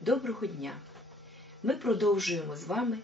Доброго дня! Ми продовжуємо з вами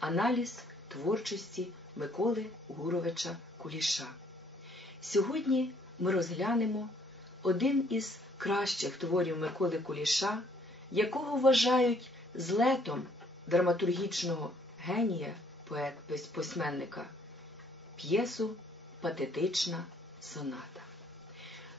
аналіз творчості Миколи Гуровича Куліша. Сьогодні ми розглянемо один із кращих творів Миколи Куліша, якого вважають злетом драматургічного генія поет-письменника п'єсу Патетична соната.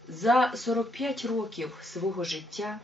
За 45 років свого життя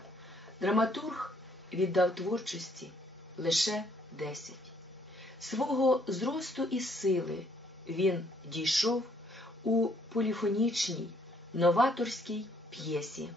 драматург віддав творчості лише 10. Свого зросту і сили він дійшов у поліфонічній новаторській п'єсі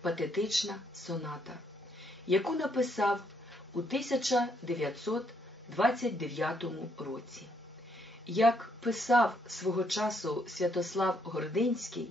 Патетична соната, яку написав у 1929 році. Як писав свого часу Святослав Гординський,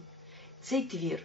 цей твір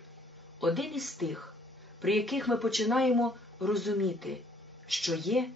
один із тих, при яких ми починаємо розуміти, що є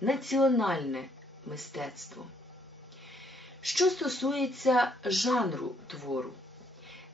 національне мистецтво. Що стосується жанру твору,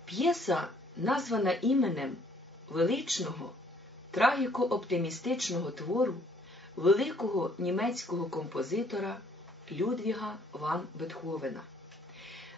п'єса названа іменем величного, трагіко-оптимістичного твору великого німецького композитора Людвіга ван Бетховена.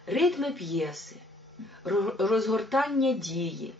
Ритми п'єси, розгортання дії,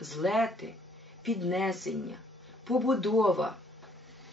злети, піднесення, побудова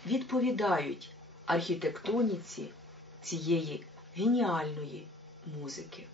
відповідають архітектоніці цієї геніальної музики.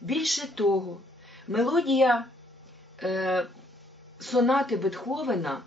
Більше того, мелодія е, сонати Бетховена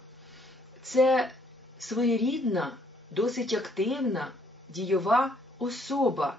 це своєрідна, досить активна дійова особа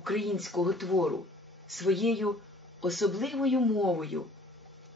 українського твору своєю особливою мовою,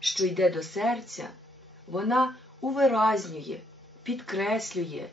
що йде до серця, вона увиразнює, підкреслює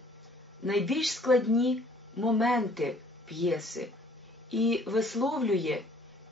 найбільш складні моменти п'єси і висловлює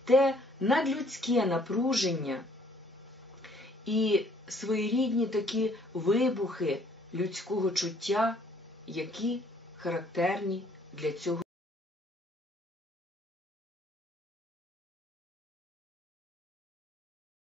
те надлюдське напруження і своєрідні такі вибухи людського чуття, які характерні для цього.